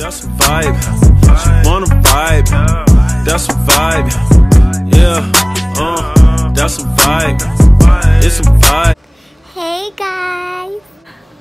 That's a vibe. She wanna vibe. That's a vibe. Yeah, uh, that's a vibe. It's a vibe. Hey guys!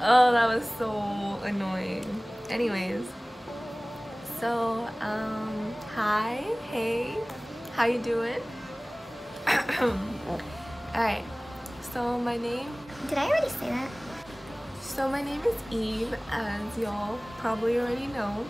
Oh, that was so annoying. Anyways, so um, hi, hey, how you doing? All right. So my name Did I already say that? So my name is Eve, as y'all probably already know.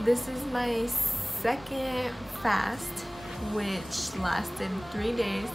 This is my second fast, which lasted three days.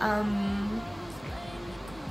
Um,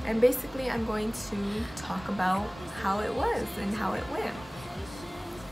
and basically I'm going to talk about how it was and how it went.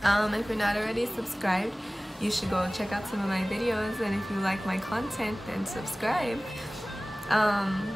Um, if you're not already subscribed, you should go check out some of my videos and if you like my content, then subscribe. Um,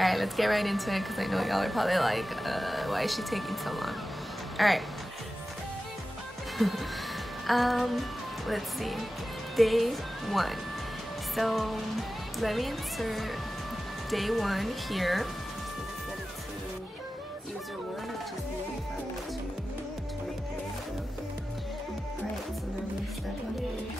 Alright, let's get right into it because I know y'all are probably like, uh, why is she taking so long? Alright. um, let's see. Day one. So, let me insert day one here.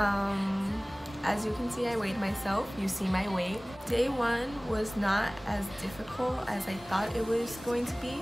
Um, as you can see, I weighed myself. You see my weight. Day one was not as difficult as I thought it was going to be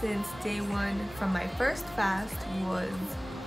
since day one from my first fast was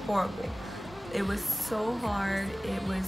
horrible. It was so hard. It was,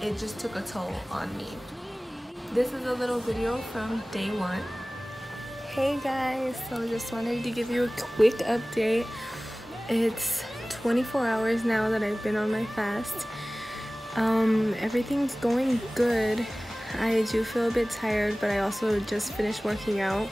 it just took a toll on me. This is a little video from day one. Hey guys, so I just wanted to give you a quick update. It's 24 hours now that I've been on my fast. Um, everything's going good. I do feel a bit tired, but I also just finished working out.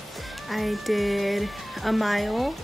I did a mile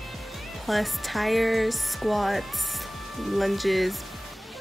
plus tires, squats, lunges,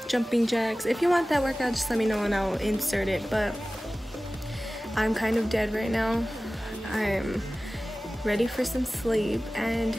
jumping jacks. If you want that workout, just let me know and I'll insert it. But I'm kind of dead right now. I'm ready for some sleep and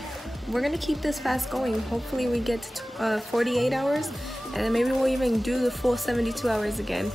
we're gonna keep this fast going. Hopefully we get to uh, 48 hours and then maybe we'll even do the full 72 hours again.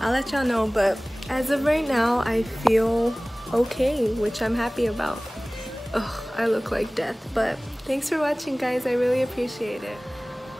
I'll let y'all know, but as of right now, I feel okay, which I'm happy about. Ugh, I look like death, but thanks for watching guys, I really appreciate it.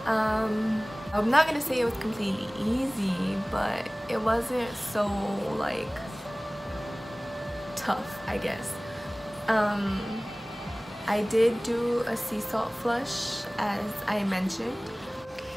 Um, I'm not gonna say it was completely easy, but it wasn't so like tough, I guess. Um, I did do a sea salt flush as I mentioned.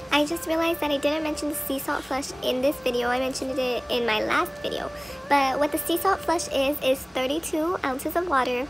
I just realized that I didn't mention the sea salt flush in this video. I mentioned it in my last video. But what the sea salt flush is, is 32 ounces of water,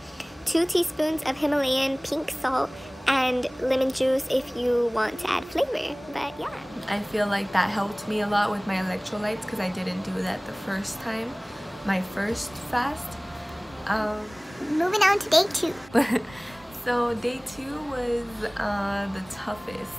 2 teaspoons of Himalayan pink salt, and lemon juice if you want to add flavor. But yeah. I feel like that helped me a lot with my electrolytes because I didn't do that the first time, my first fast. Um, Moving on to day two. so day two was uh, the toughest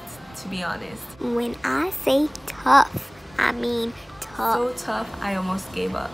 to be honest. When I say tough, I mean tough. So tough, I almost gave up.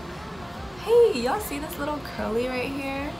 Hey, y'all see this little curly right here?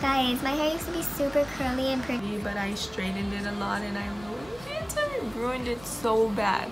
Guys, my hair used to be super curly and pretty. But I straightened it a lot and I ruined it. I ruined it so bad.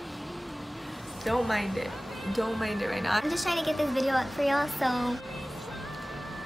Don't mind it. Don't mind it right now. I'm just trying to get this video up for y'all, so...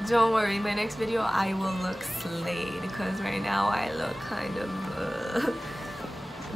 Don't worry, my next video I will look slayed because right now I look kind of... Uh,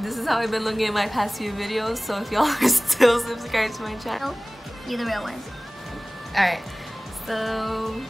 this is how I've been looking at my past few videos so if y'all are still subscribed to my channel you're the real one alright so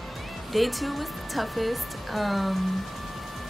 day two was the toughest um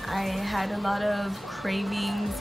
I had a lot of cravings.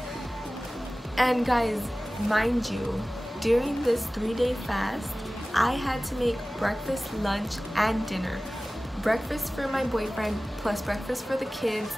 And guys mind you during this three-day fast I had to make breakfast lunch and dinner breakfast for my boyfriend plus breakfast for the kids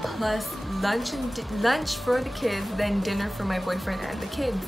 plus lunch and lunch for the kids then dinner for my boyfriend and the kids.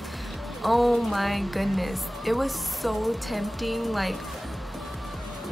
Oh my goodness. It was so tempting like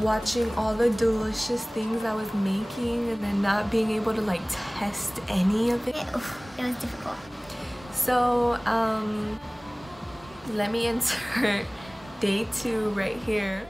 watching all the delicious things I was making and then not being able to like test any of it. It, it was difficult. So um let me insert day two right here.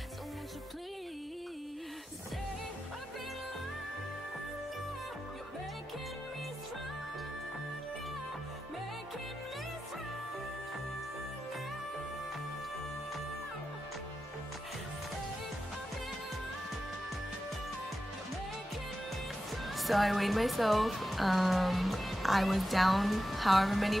So I weighed myself. Um, I was down however many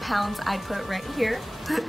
pounds I put right here.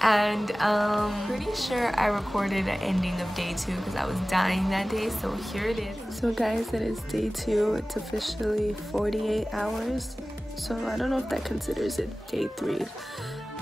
and um, pretty sure I recorded an ending of day two because I was dying that day. So here it is. So guys, it is day two. It's officially 48 hours. So I don't know if that considers it day three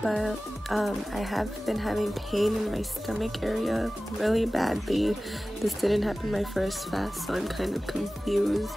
but um, I have been having pain in my stomach area really badly. This didn't happen my first fast, so I'm kind of confused.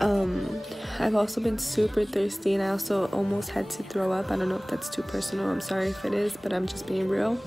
Um, I've also been super thirsty and I also almost had to throw up. I don't know if that's too personal. I'm sorry if it is, but I'm just being real.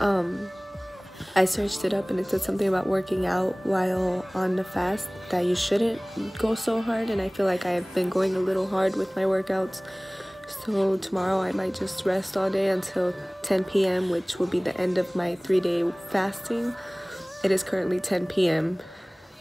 Um, I searched it up and it said something about working out while on the fast that you shouldn't go so hard and I feel like I've been going a little hard with my workouts. So tomorrow I might just rest all day until 10 p.m. which will be the end of my three day fasting. It is currently 10 p.m.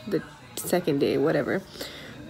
the second day, whatever.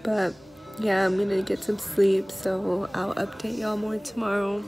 But yeah, I'm gonna get some sleep so I'll update y'all more tomorrow.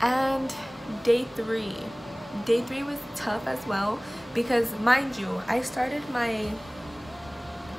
And day three. Day three was tough as well because mind you, I started my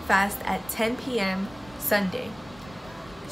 fast at 10 p.m. Sunday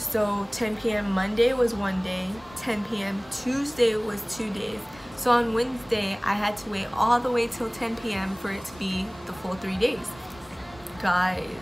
so 10 p.m. Monday was one day, 10 p.m. Tuesday was two days. So on Wednesday, I had to wait all the way till 10 p.m. for it to be the full three days. Guys,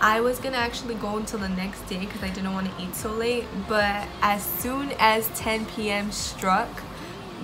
I was gonna actually go until the next day because I didn't want to eat so late. But as soon as 10 p.m. struck,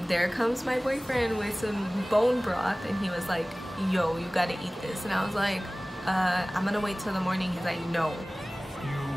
there comes my boyfriend with some bone broth and he was like, yo, you gotta eat this. And I was like, uh, I'm gonna wait till the morning. He's like, no,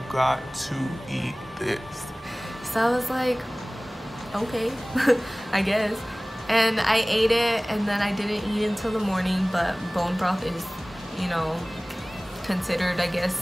got to eat this. So I was like, okay, I guess. And I ate it and then I didn't eat until the morning, but bone broth is, you know, considered, I guess,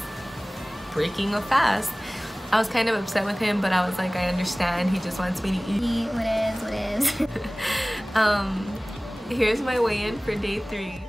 breaking a fast. I was kind of upset with him, but I was like, I understand. He just wants me to eat. Eat what is, what is. um, here's my weigh-in for day three.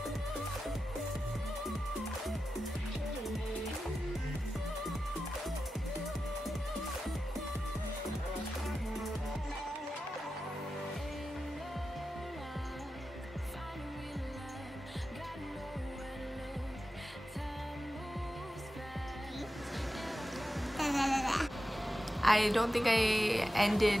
I don't think I ended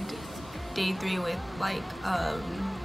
day three with like um,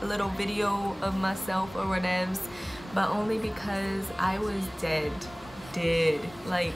a little video of myself or whatever, but only because I was dead, dead, like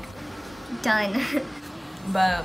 done. but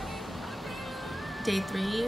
day three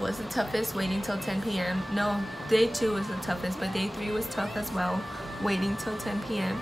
was the toughest, waiting till 10 p.m. No, day two was the toughest, but day three was tough as well, waiting till 10 p.m.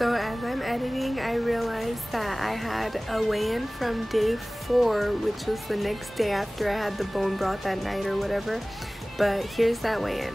So as I'm editing, I realized that I had a weigh-in from day four, which was the next day after I had the bone broth that night or whatever. But here's that weigh-in.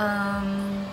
Um,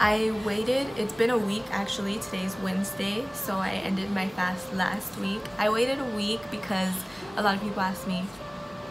I waited, it's been a week actually, today's Wednesday, so I ended my fast last week. I waited a week because a lot of people asked me,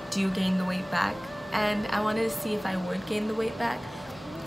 do you gain the weight back? And I wanted to see if I would gain the weight back.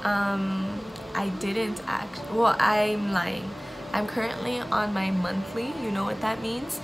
Um, I didn't act, well I'm lying. I'm currently on my monthly, you know what that means.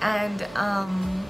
And um,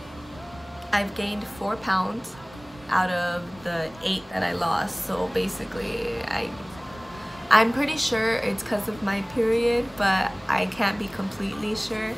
I've gained four pounds out of the eight that I lost. So basically, I I'm pretty sure it's because of my period, but I can't be completely sure.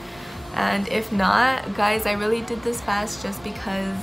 And if not, guys, I really did this fast just because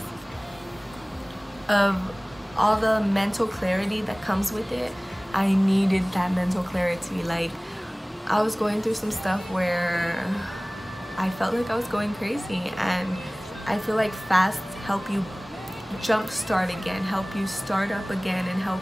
of all the mental clarity that comes with it. I needed that mental clarity. Like, I was going through some stuff where I felt like I was going crazy, and I feel like fasts help you jumpstart again, help you start up again, and help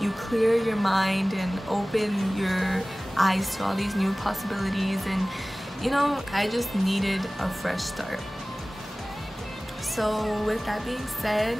you clear your mind and open your eyes to all these new possibilities. And you know I just needed a fresh start. So with that being said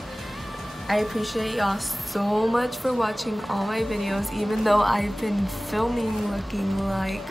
I appreciate y'all so much for watching all my videos even though I've been filming looking like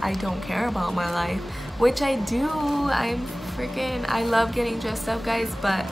I don't care about my life which I do. I'm freaking I love getting dressed up guys but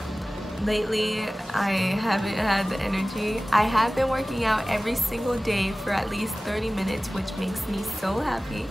lately I haven't had the energy. I have been working out every single day for at least 30 minutes which makes me so happy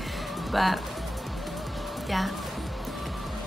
but yeah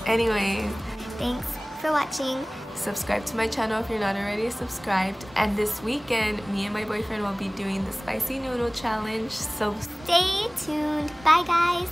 anyway Thanks for watching. subscribe to my channel if you're not already subscribed and this weekend me and my boyfriend will be doing the spicy noodle challenge so Stay tuned. Bye guys.